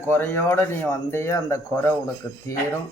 குறையோடு நீ வந்தியோ அந்த குறை உனக்கு தீரும்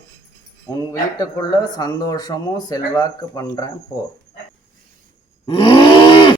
உன் வீட்டுக்குள்ள சந்தோஷமும் செல்வாக்கு பண்ணுறேன் போ ம்.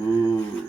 ம்.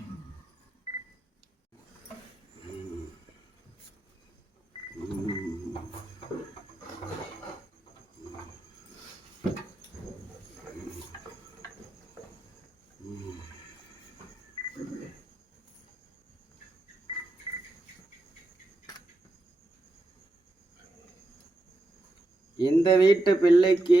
இந்த வீட்டு பிள்ளைக்கு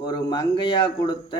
ஒரு மங்கையா கொடுத்த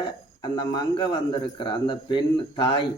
அந்த மங்கை வந்திருக்கிற அந்த பெண் தாய்.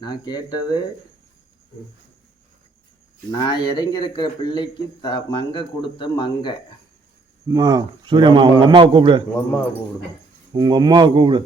நான் கேட்டது நான் இறங்கியிருக்கிற பிள்ளைக்கு த மங்கை கொடுத்த மங்கை. அம்மா சூரியம்மா உங்கள் அம்மாவை கூப்பிடு உங்கள் அம்மாவை கூப்பிடுமா உங்கள் அம்மாவை கூப்பிடு.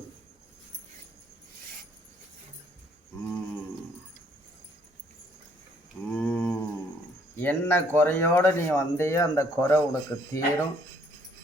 என்ன குறையோட நீ வந்தியோ அந்த குறை உனக்கு தீரும்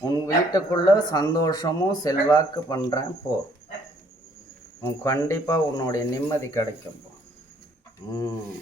உன் வீட்டுக்குள்ள சந்தோஷமும் செல்வாக்கு பண்ணுறேன் போ உன் கண்டிப்பாக உன்னுடைய நிம்மதி கிடைக்கும் போ ம்.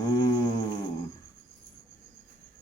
ம்.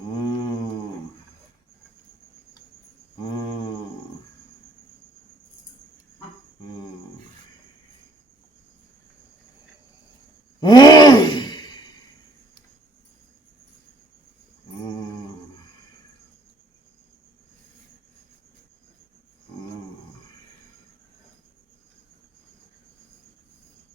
음, 음, 음, 음.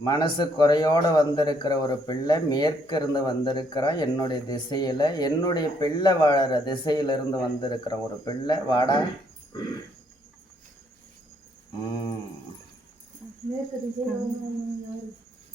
மனசு குறையோட வந்திருக்கிற ஒரு பிள்ளை மேற்கு இருந்து வந்திருக்கிறான் என்னுடைய திசையில. என்னுடைய பிள்ளை வாழற திசையில இருந்து வந்திருக்கிற ஒரு பிள்ளை. வாடா.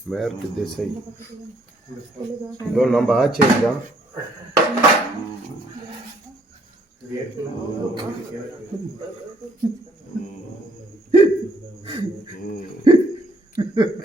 மேற்கு திசை. நம்ம ஆச்சேரி தான்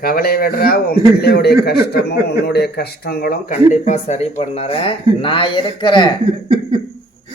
கவலை விடுறா உன் பிள்ளையுடைய கஷ்டமும் உன்னுடைய கஷ்டங்களும் கண்டிப்பா சரி பண்ணுறேன். நான் இருக்கிறேன்.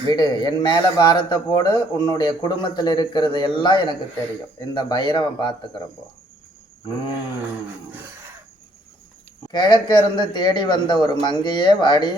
விடு என் மேல பாரத்தை போடு உன்னுடைய குடும்பத்தில் இருக்கிறது எல்லாம் எனக்கு தெரியும். இந்த பைரவன் பார்த்துக்கிறப்போ. கிழக்க இருந்து தேடி வந்த ஒரு மங்கையே வாடி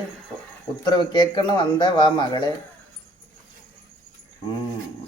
உத்தரவு கேட்கணும் வந்த வா மகளே. ம்.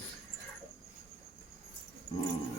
ம்.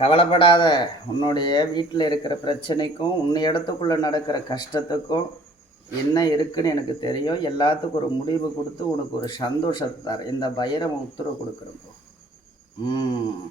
கவலைப்படாத உன்னுடைய வீட்டில் இருக்கிற பிரச்சனைக்கும் உன்னை இடத்துக்குள்ளே நடக்கிற கஷ்டத்துக்கும் என்ன இருக்குன்னு எனக்கு தெரியும். எல்லாத்துக்கும் ஒரு முடிவு கொடுத்து உனக்கு ஒரு சந்தோஷத்தை தர இந்த பைரவன் உத்தரவு கொடுக்குறப்போ ம்.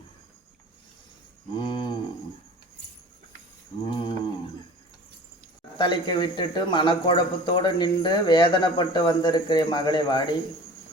விட்டுட்டு மனக்குழப்பத்தோடு நின்று வேதனைப்பட்டு வந்திருக்கிற மகளை வாடி.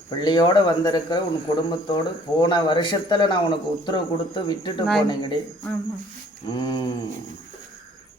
பிள்ளையோடு வந்திருக்கிற உன் குடும்பத்தோடு போன வருஷத்தில் நான் உனக்கு உத்தரவு கொடுத்து விட்டுட்டு போனேங்கடி.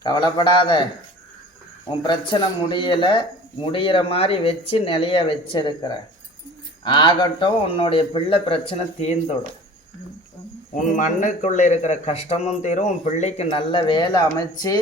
கவலைப்படாத. உன் பிரச்சனை முடியலை முடியிற மாதிரி வச்சு நிலைய வச்சிருக்கிறேன் ஆகட்டும் உன்னுடைய பிள்ளை பிரச்சனை தீர்ந்துடும். உன் மண்ணுக்குள்ள இருக்கிற கஷ்டமும் தீரும். உன் பிள்ளைக்கு நல்ல வேலை அமைச்சு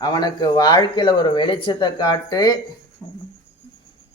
அவனுக்கு வாழ்க்கையில ஒரு வெளிச்சத்தை காட்டு.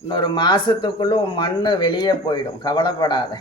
இன்னொரு மாதத்துக்குள்ளே உன் மண் வெளியே போயிடும். கவலைப்படாத.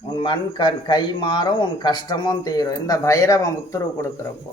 உன் மண் கண் கை மாறும் உன் கஷ்டமும் தீரும். இந்த பைரவன் உத்தரவு கொடுக்குறப்போ.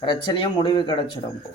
பிரச்சனையும் முடிவு கிடச்சிடும் போ.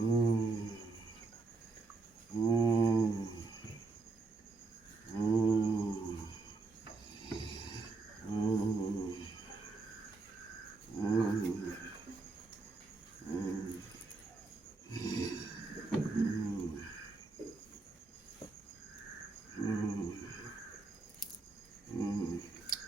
Mm.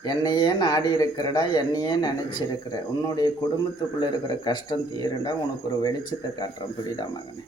என்னையே நாடி இருக்கிறடா என்னையே நினச்சிருக்கிற. உன்னுடைய குடும்பத்துக்குள்ளே இருக்கிற கஷ்டம் தீருண்டா உனக்கு ஒரு வெளிச்சத்தை காட்டுறேன். புரியுதா மகனே.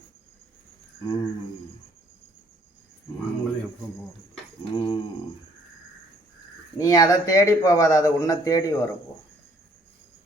நீ அதை தேடி போவாத அதை உன்னை தேடி வரப்போ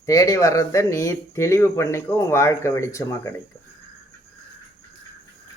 தேடி வர்றத நீ தெளிவு பண்ணிக்கோ உன் வாழ்க்கை வெளிச்சமாக கிடைக்கும்.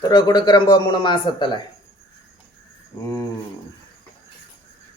துறை கொடுக்குறேன் போ மூணு மாசத்துல ம்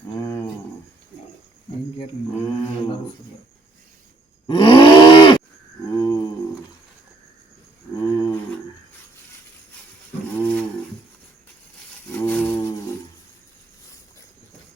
ம் ம். ம். ம். ம். ம்.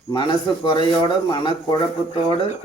மனசு குறையோடு மனக்குழப்பத்தோடு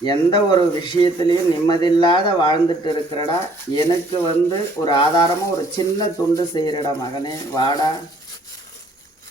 எந்த ஒரு விஷயத்துலையும் நிம்மதியில்லாத வாழ்ந்துட்டு இருக்கிறடா. எனக்கு வந்து ஒரு ஆதாரமாக ஒரு சின்ன துண்டு செய்கிறடா மகனே. வாடா.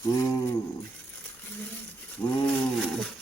ம். ம்.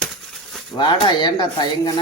வாடா ஏன்டா தயங்கன?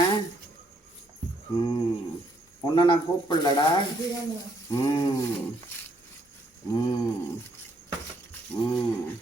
ம் உன்னை நான் கூப்பிடலடா. ம் ம் ம்.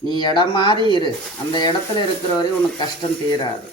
நீ இடம் மாறி இரு. அந்த இடத்துல இருக்கிற வரையும் உனக்கு கஷ்டம் தீராது.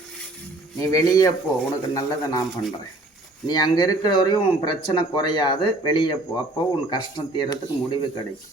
நீ வெளியே போ. உனக்கு நல்லதை நான் பண்ணுறேன் நீ அங்கே இருக்கிற வரையும் உன் பிரச்சனை குறையாது. வெளியே போ. அப்போ உன் கஷ்டம் தீர்றதுக்கு முடிவு கிடைக்கும்.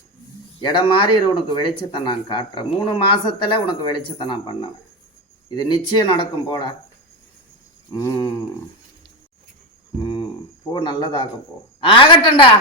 இடம் மாறி இரு. உனக்கு வெளிச்சத்தை நான் காட்டுறேன். மூணு மாதத்தில் உனக்கு வெளிச்சத்தை நான் பண்ணுவேன். இது நிச்சயம் நடக்கும் போடா. போ நல்லதாக போ. ஆகட்டும்டா.